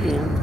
系。